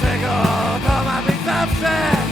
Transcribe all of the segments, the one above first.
Dlaczego to ma być zawsze?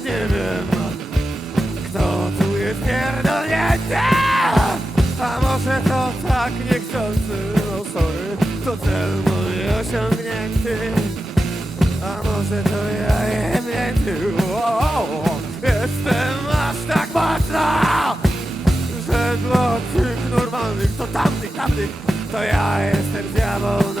To ja jestem diabeł no.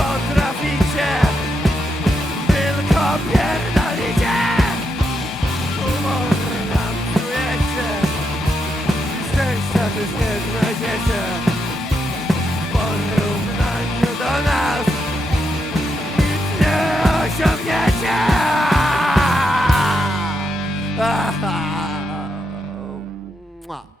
嘛。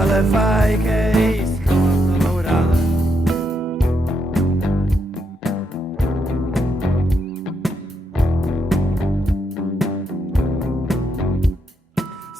ale fajkę i skołatową ranę.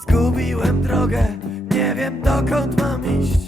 Zgubiłem drogę, nie wiem dokąd mam iść.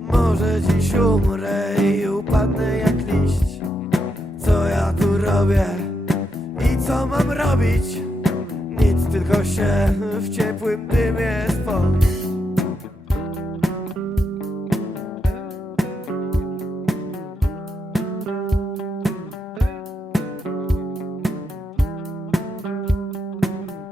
Może dziś umrę i upadnę jak liść. Co ja tu robię i co mam robić? Nic, tylko się w ciepłym dymie spać.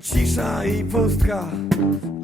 Cisza i pustka,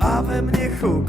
a we mnie huk.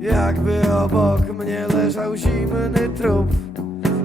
Jakby obok mnie leżał zimny trup.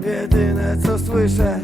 Jedyne co słyszę,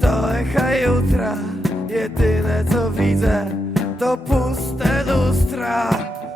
to echa jutra. Jedyne co widzę, to puste lustra.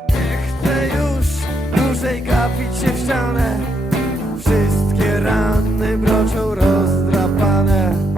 Nie chcę już dłużej gapić się w ścianę. Wszystkie rany broczą rozdrapane.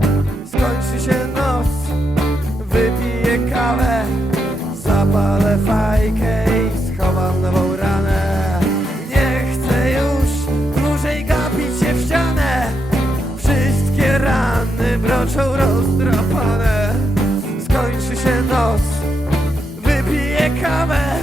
mamę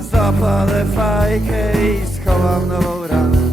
Zapalę fajkę i schowam nową ranę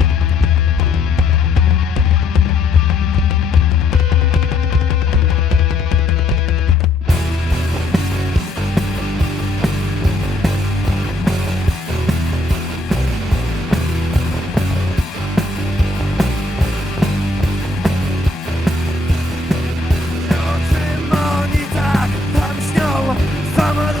Summer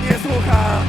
mnie słucha.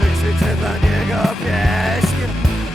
Wykrzycie dla niego pieśń.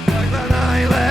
Tak dla najlepszych.